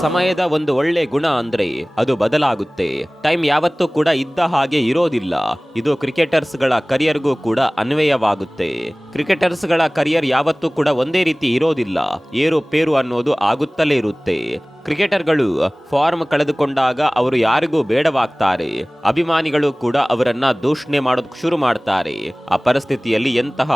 ಸಮಯದ ಒಂದು ಒಳ್ಳೆ ಗುಣ ಅಂದ್ರೆ ಅದು ಬದಲಾಗುತ್ತೆ. ಟೈಮ್ ಯಾವತ್ತೂ ಕೂಡ ಇದ್ದ ಹಾಗೆ ಇರೋದಿಲ್ಲ. ಇದು ಕ್ರಿಕೆಟರ್ಸ್ಗಳ ಕರಿಯರ್ಗೂ ಕೂಡ ಅನ್ವಯವಾಗುತ್ತೆ. ಕ್ರಿಕೆಟರ್ಸ್ಗಳ ಕರಿಯರ್ ಯಾವತ್ತೂ ಕೂಡ ಒಂದೇ ರೀತಿ ಇರೋದಿಲ್ಲ. ಏರುಪೇರು ಅನ್ನೋದು ಆಗುತ್ತಲೇ ಇರುತ್ತೆ. ಕ್ರಿಕೆಟರ್ಗಳು ಫಾರ್ಮ್ ಕಳೆದುಕೊಂಡಾಗ ಅವರು ಯಾರಿಗೂ ಬೇಡವಾಗ್ತಾರೆ. ಅಭಿಮಾನಿಗಳು ಕೂಡ ಅವರನ್ನ ದೂಷಣೆ ಮಾಡೋದಕ್ಕೆ ಶುರು ಮಾಡ್ತಾರೆ. ಆ ಪರಿಸ್ಥಿತಿಯಲ್ಲಿ ಎಂತಹ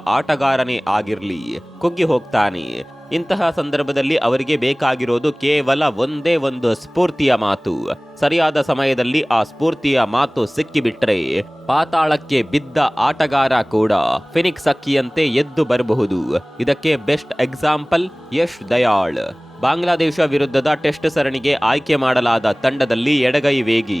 ಆಟಗಾರನೇ ಆಗಿರ್ಲಿ, ಕುಗ್ಗಿ ಹೋಗ್ತಾನೆ. ಇಂತಹ ಸಂದರ್ಭದಲ್ಲಿ ಅವರಿಗೆ ಬೇಕಾಗಿರೋದು ಕೇವಲ ಒಂದೇ ಒಂದು ಸ್ಫೂರ್ತಿಯ ಮಾತು. ಸರಿಯಾದ ಸಮಯದಲ್ಲಿ ಆ ಸ್ಫೂರ್ತಿಯ ಮಾತು ಸಿಕ್ಕಿಬಿಟ್ರೆ ಪಾತಾಳಕ್ಕೆ ಬಿದ್ದ ಆಟಗಾರ ಕೂಡ ಫಿನಿಕ್ಸ್ ಅಕ್ಕಿಯಂತೆ ಎದ್ದು ಬರಬಹುದು. ಇದಕ್ಕೆ ಬೆಸ್ಟ್ ಎಕ್ಸಾಂಪಲ್ ಯಶ್ ದಯಾಳ್. ಬಾಂಗ್ಲಾದೇಶ ವಿರುದ್ಧದ ಟೆಸ್ಟ್ ಸರಣಿಗೆ ಆಯ್ಕೆ ಮಾಡಲಾದ ತಂಡದಲ್ಲಿ ಎಡಗೈ ವೇಗಿ.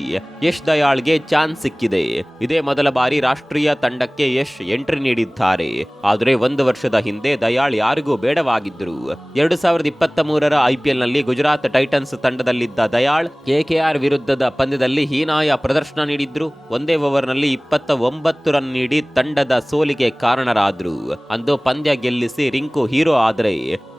ಯಶ್ ದಯಾಳ್ಗೆ ಚಾನ್ಸ್ ಸಿಕ್ಕಿದೆ. ಇದೇ ಮೊದಲ ಬಾರಿ ರಾಷ್ಟ್ರೀಯ ತಂಡಕ್ಕೆ ಯಶ್ ಎಂಟ್ರಿ ನೀಡಿದ್ದಾರೆ. ಆದರೆ ಒಂದು ವರ್ಷದ ಹಿಂದೆ ದಯಾಳ್ ಯಾರಿಗೂ ಬೇಡವಾಗಿದ್ದರು. ಎರಡು ಸಾವಿರದ ಇಪ್ಪತ್ತ ಮೂರರ ಐಪಿಎಲ್ನಲ್ಲಿ ಗುಜರಾತ್ ಟೈಟನ್ಸ್ ತಂಡದಲ್ಲಿದ್ದ ದಯಾಳ್ ಕೆಕೆಆರ್ ವಿರುದ್ಧದ ಪಂದ್ಯದಲ್ಲಿ ಹೀನಾಯ ಪ್ರದರ್ಶನ ನೀಡಿದ್ರು. ಒಂದೇ ಓವರ್ನಲ್ಲಿ ಇಪ್ಪತ್ತ ಒಂಬತ್ತು ರನ್ ನೀಡಿ ತಂಡದ ಸೋಲಿಗೆ ಕಾರಣರಾದ್ರು. ಅಂದು ಪಂದ್ಯ ಗೆಲ್ಲಿಸಿ ರಿಂಕು ಹೀರೋ ಆದ್ರೆ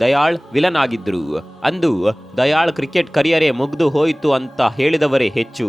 ದಯಾಳ್ ವಿಲನ್ ಆಗಿದ್ರು ಅಂದು ದಯಾಳ್ ಕ್ರಿಕೆಟ್ ಕರಿಯರೇ ಮುಗ್ದು ಹೋಯಿತು ಅಂತ ಹೇಳಿದವರೇ ಹೆಚ್ಚು.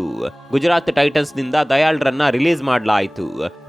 ಗುಜರಾತ್ ಟೈಟನ್ಸ್ನಿಂದ ದಯಾಳ್ ರನ್ನ ರಿಲೀಸ್ ಮಾಡಲಾಯಿತು.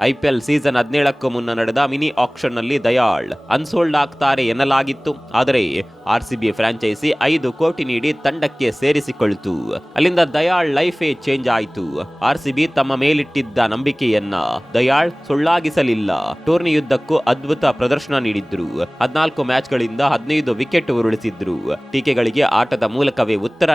ಐಪಿಎಲ್ ಸೀಸನ್ ಹದಿನೇಳಕ್ಕೂ ಮುನ್ನ ನಡೆದ ಮಿನಿ ಆಕ್ಷನ್ನಲ್ಲಿ ದಯಾಳ್ ಅನ್ಸೋಲ್ಡ್ ಆಗ್ತಾರೆ ಎನ್ನಲಾಗಿತ್ತು. ಆದರೆ ಆರ್ ಸಿ ಬಿ ಫ್ರಾಂಚೈಸಿ ಐದು ಕೋಟಿ ನೀಡಿ ತಂಡಕ್ಕೆ ಸೇರಿಸಿಕೊಳ್ತು. ಅಲ್ಲಿಂದ ದಯಾಳ್ ಲೈಫೇ ಚೇಂಜ್ ಆಯಿತು. ಆರ್ ತಮ್ಮ ಮೇಲಿಟ್ಟಿದ್ದ ನಂಬಿಕೆಯನ್ನ ದಯಾಳ್ ಸುಳ್ಳಾಗಿಸಲಿಲ್ಲ. ಟೂರ್ನಿಯುದ್ದಕ್ಕೂ ಅದ್ಭುತ ಪ್ರದರ್ಶನ ನೀಡಿದ್ರು. ಹದಿನಾಲ್ಕು ಮ್ಯಾಚ್ಗಳಿಂದ ಹದಿನೈದು ವಿಕೆಟ್ ಉರುಳಿಸಿದ್ರು. ಟೀಕೆಗಳಿಗೆ ಆಟದ ಮೂಲಕವೇ ಉತ್ತರ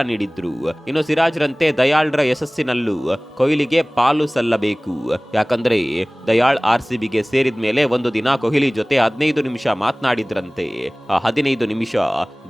ನೀಡಿದ್ರು. ಇನ್ನು ಸಿರಾಜ್ರಂತೆ ದಯಾಳ್ರ ಯಶಸ್ಸಿನಲ್ಲೂ ಕೊಹ್ಲಿಗೆ ಪಾಲು ಸಲ್ಲಬೇಕು. ಯಾಕಂದ್ರೆ ದಯಾಳ್ ಆರ್ ಸಿಬಿಗೆ ಸೇರಿದ ಮೇಲೆ ಒಂದು ದಿನ ಕೊಹ್ಲಿ ಜೊತೆ ಹದಿನೈದು ನಿಮಿಷ ಮಾತನಾಡಿದ್ರಂತೆ. ಆ ಹದಿನೈದು ನಿಮಿಷ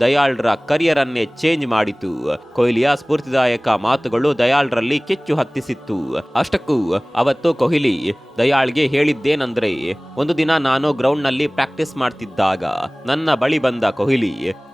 ದಯಾಳ್ರ ಕರಿಯರ್ ಅನ್ನೇ ಚೇಂಜ್ ಮಾಡಿತು. ಕೊಹ್ಲಿಯ ಸ್ಫೂರ್ತಿದಾಯಕ ಮಾತುಗಳು ದಯಾಳ್ರಲ್ಲಿ ಕೆಚ್ಚು ಹತ್ತಿಸಿತ್ತು. ಅಷ್ಟಕ್ಕೂ ಅವತ್ತು ಕೊಹ್ಲಿ ದಯಾಳ್ಗೆ ಹೇಳಿದ್ದೇನಂದ್ರೆ, ಒಂದು ದಿನ ನಾನು ಗ್ರೌಂಡ್ನಲ್ಲಿ ಪ್ರಾಕ್ಟೀಸ್ ಮಾಡ್ತಿದ್ದಾಗ ನನ್ನ ಬಳಿ ಬಂದ ಕೊಹ್ಲಿ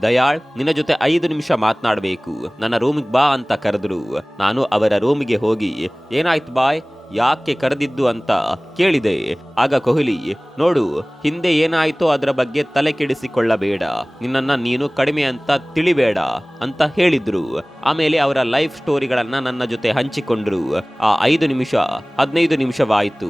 ದಯಾಳ್, ನಿನ್ನ ಜೊತೆ ಐದು ನಿಮಿಷ ಮಾತನಾಡಬೇಕು. ನನ್ನ ರೂಮಿಗೆ ಬಾ ಅಂತ ಕರೆದ್ರು. ನಾನು ಅವರ ರೂಮಿಗೆ ಹೋಗಿ, ಏನಾಯ್ತು ಬಾಯ್? ಯಾಕೆ ಕರೆದಿದ್ದು ಅಂತ ಕೇಳಿದೆ. ಆಗ ಕೊಹ್ಲಿ, ನೋಡು, ಹಿಂದೆ ಏನಾಯ್ತೋ ಅದರ ಬಗ್ಗೆ ತಲೆ ಕೆಡಿಸಿಕೊಳ್ಳಬೇಡ. ನಿನ್ನನ್ನ ನೀನು ಕಡಿಮೆ ಅಂತ ತಿಳಿಬೇಡ ಅಂತ ಹೇಳಿದ್ರು. ಆಮೇಲೆ ಅವರ ಲೈಫ್ ಸ್ಟೋರಿಗಳನ್ನ ನನ್ನ ಜೊತೆ ಹಂಚಿಕೊಂಡ್ರು. ಆ ಐದು ನಿಮಿಷ, ಹದಿನೈದು ನಿಮಿಷವಾಯಿತು.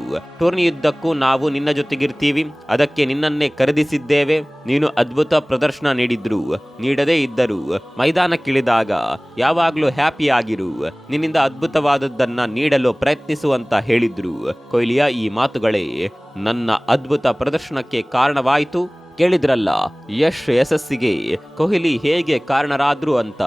ಟೂರ್ನಿಯುದ್ದಕ್ಕೂ ನಾವು ನಿನ್ನ ಜೊತೆಗಿರ್ತೀವಿ. ಅದಕ್ಕೆ ನಿನ್ನನ್ನೇ ಕರೆದಿಸಿದ್ದೇವೆ. ನೀನು ಅದ್ಭುತ ಪ್ರದರ್ಶನ ನೀಡಿದ್ರು. ನೀಡದೇ ಇದ್ದರು, ಮೈದಾನಕ್ಕಿಳಿದಾಗ ಯಾವಾಗಲೂ ಹ್ಯಾಪಿ ಆಗಿರು ನಿನ್ನಿಂದ ಅದ್ಭುತವಾದದ್ದನ್ನ ನೀಡಲು ಪ್ರಯತ್ನಿಸು ಅಂತ ಹೇಳಿದ್ರು. ಕೊಹ್ಲಿಯ ಈ ಮಾತುಗಳೇ, ನನ್ನ ಅದ್ಭುತ ಪ್ರದರ್ಶನಕ್ಕೆ ಕಾರಣವಾಯಿತು? ಕೇಳಿದ್ರಲ್ಲ, ಯಶ್ ಯಶಸ್ಸಿಗೆ. ಕೊಹ್ಲಿ ಹೇಗೆ ಕಾರಣರಾದ್ರು ಅಂತ.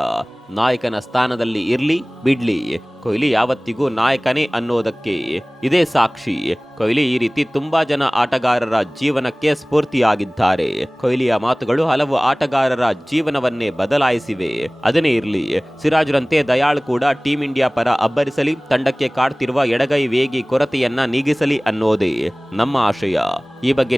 ನಾಯಕನ ಸ್ಥಾನದಲ್ಲಿ ಇರ್ಲಿ, ಬಿಡ್ಲಿ. ಕೊಹ್ಲಿ ಯಾವತ್ತಿಗೂ ನಾಯಕನೇ ಅನ್ನೋದಕ್ಕೆ ಇದೇ ಸಾಕ್ಷಿ. ಕೊಹ್ಲಿ ಈ ರೀತಿ ತುಂಬಾ ಜನ ಆಟಗಾರರ ಜೀವನಕ್ಕೆ ಸ್ಫೂರ್ತಿಯಾಗಿದ್ದಾರೆ. ಕೊಹ್ಲಿಯ ಮಾತುಗಳು ಹಲವು ಆಟಗಾರರ ಜೀವನವನ್ನೇ ಬದಲಾಯಿಸಿವೆ. ಅದನ್ನೇ ಇರ್ಲಿ. ಸಿರಾಜ್ರಂತೆ ದಯಾಳ್ ಕೂಡ ಟೀಂ ಇಂಡಿಯಾ ಪರ ಅಬ್ಬರಿಸಲಿ, ತಂಡಕ್ಕೆ ಕಾಡ್ತಿರುವ ಎಡಗೈ ವೇಗಿ ಕೊರತೆಯನ್ನ ನೀಗಿಸಲಿ ಅನ್ನೋದೇ ನಮ್ಮ ಆಶಯ. ಈ ಬಗ್ಗೆ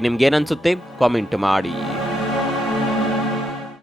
ನಿಮ್ಗೇನನ್ಸುತ್ತೆ? ಕಾಮೆಂಟ್ ಮಾಡಿ.